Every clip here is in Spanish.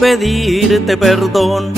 pedirte perdón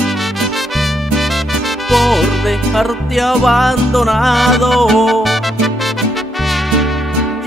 por dejarte abandonado.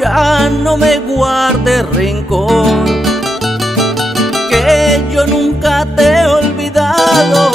Ya no me guarde rencor, que yo nunca te he olvidado.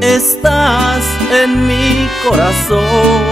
Estás en mi corazón,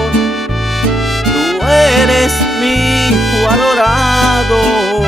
tú eres mi hijo adorado.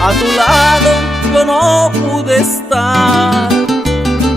A tu lado yo no pude estar.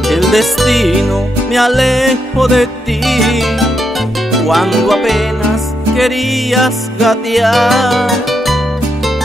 El destino me alejo de ti cuando apenas querías gatear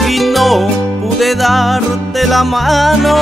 y no pude darte la mano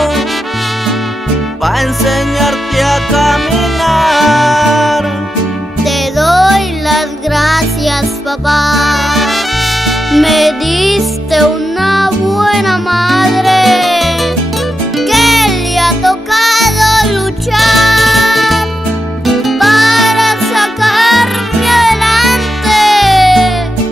para enseñarte a caminar. Te doy las gracias, papá. Me diste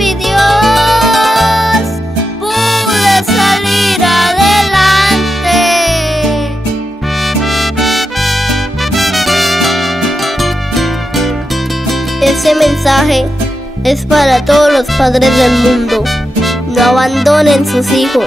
Dios pude salir adelante. Ese mensaje es para todos los padres del mundo. No abandonen sus hijos.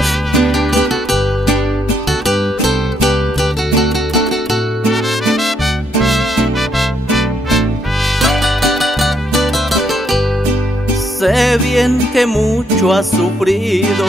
Sé bien que mucho has sufrido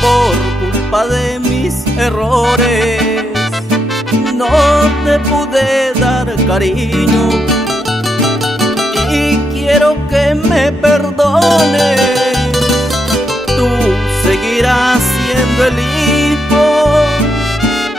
por culpa de mis errores. No te pude dar cariño y quiero que me perdones. Tú seguirás siendo el hijo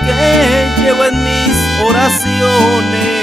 que llevo en mis oraciones.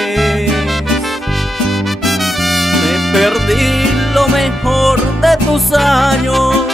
Tus años,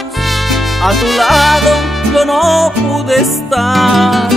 a tu lado yo no pude estar.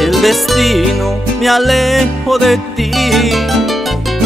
El destino me alejo de ti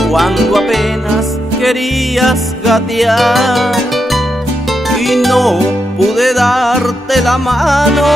cuando apenas querías gatear y no pude darte la mano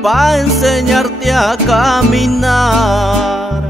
para enseñarte a caminar.